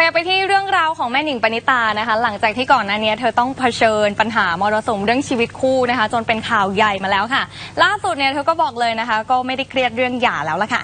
ขยับไปที่เรื่องราวของแม่หนิงปณิตานะคะ หลังจากที่ก่อนหน้านี้เธอต้องเผชิญปัญหามรสุมเรื่องชีวิตคู่นะคะ จนเป็นข่าวใหญ่มาแล้วค่ะ ล่าสุดเนี่ยเธอก็บอกเลยนะคะ ก็ไม่ได้เครียดเรื่องหย่าแล้วละค่ะ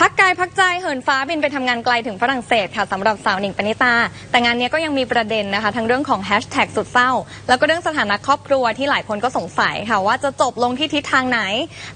พักกายพักใจเหินฟ้าบินไปทำงานไกลถึงฝรั่งเศสค่ะสำหรับสาวหนิงปณิตา แต่งานนี้ก็ยังมีประเด็นนะคะ ทั้งเรื่องของแฮชแท็กสุดเศร้า แล้วก็เรื่องสถานะครอบครัวที่หลายคนก็สงสัยค่ะว่าจะจบลงที่ทิศทางไหน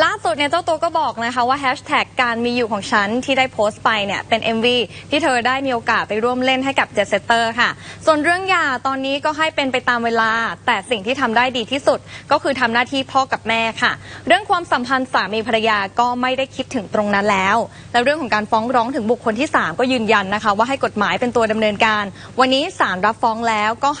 ล่าสุดเนี่ยเจ้าตัวก็บอกนะคะว่าแฮชแท็กการมีอยู่ของฉันที่ได้โพสต์ไปเนี่ยเป็น MV ที่เธอได้มีโอกาสไปร่วมเล่นให้กับเจสเตอร์ค่ะ ส่วนเรื่องหย่าตอนนี้ก็ให้เป็นไปตามเวลา แต่สิ่งที่ทำได้ดีที่สุด ก็คือทำหน้าที่พ่อกับแม่ค่ะ เรื่องความสัมพันธ์สามีภรรยาก็ไม่ได้คิดถึงตรงนั้นแล้วและเรื่องของการฟ้องร้องถึงบุคคลที่ 3 ก็ยืนยันนะคะ ว่าให้กฎหมายเป็นตัวดำเนินการ วันนี้ศาลรับฟ้องแล้วก็ใ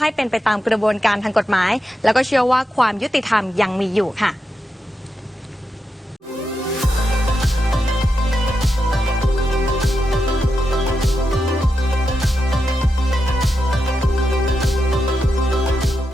ห้เป็นไปตามกระบวนการทางกฎหมาย แล้วก็เชื่อว่าความยุติธรรมยังมีอยู่ค่ะ